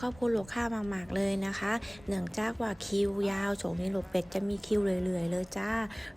ขอบคุณลูกค้ามากๆเลยนะคะ เนื่องจากว่าคิวยาวช่วงนี้ลูกเป็ดจะมีคิวเรื่อยๆเลยจ้า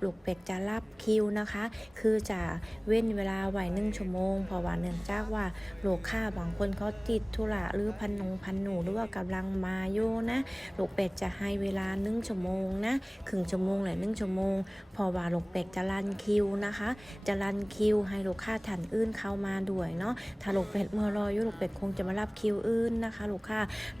ลูกเป็ดจะรับคิวนะคะ คือจะเว้นเวลาไว้หนึ่งชั่วโมงเพราะว่าเนื่องจากว่าลูกค้าบางคนเขาติดธุระหรือพันนงพันหนูหรือว่ากำลังมาอยู่นะลูกเป็ดจะให้เวลาหนึ่งชั่วโมงนะครึ่งชั่วโมงหรือหนึ่งชั่วโมงเพราะว่าลูกเป็ดจะรันคิวนะคะ จะรันคิวให้ลูกค้าท่านอื่นเข้ามาด้วยเนาะถ้าลูกเป็ดเมื่อรออยู่ลูกเป็ดคงจะมารับคิวอื่นนะคะ ลูกค้าแ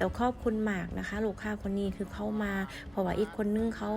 ล้วขอบคุณมากนะคะ ลูกค้าคนนี้คือเข้ามา เพราะว่าอีกคนนึงเขา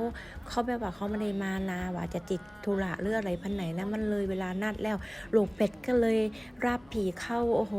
เขาแบบว่าเขาไม่ได้มานาว่าจะติดธุระเรื่องอะไรพันไหนนะมันเลยเวลานัดแล้วลูกเป็ดก็เลยรับผีเข้าโอ้โห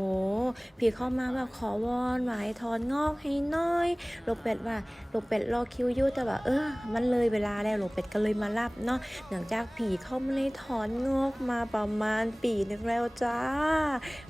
ผีเข้ามาว่าขอวอนไหวายถอนงอกให้น้อยลูกเป็ดว่าลูกเป็ดรอคิวอยู่แต่ว่าเออมันเลยเวลาแล้วลูกเป็ดก็เลยมารับเนาะเนื่องจากผีเข้ามาเลยถอนงอกมาประมาณปีนึงแล้วจ้า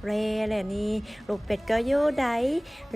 เรแหละนี่ลูกเป็ดก็โย่ได้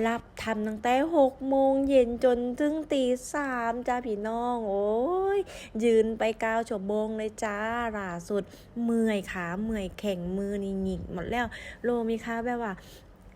รับทัำตั้งแต่หกโมงเย็นจนถึงตีสามจ้าพี่น้อง โอ้ย ยืนไปเก้าชั่วโมงเลยจ้าล่าสุด เมื่อยขาเมื่อยแข่งมือนี่หงิกหมดแล้ว โลมีค่าแบบว่า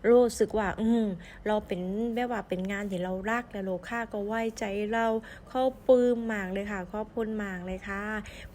รู้สึกว่า อืมเราเป็นแบบว่าเป็นงานที่เรารักและโลค่าก็ไว้ใจเราเข้าปลื้มมากเลยค่ะขอบคุณมากเลยค่ะ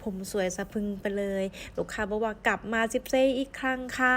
ผมสวยสะพึงไปเลย ลูกค้าบอกว่ากลับมาซิบเซอีกครั้งค่ะ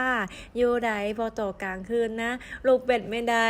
โยไดพอต่อกลางคืนนะลูกเป็ดไม่ได้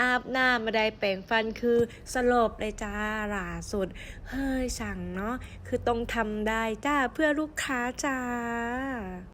อาบหน้ำไม่ได้แปรงฟันคือสลบเลยจ้าล่าสุด เฮ้ยสั่งเนาะคือต้องทำได้จ้าเพื่อลูกค้าจ้า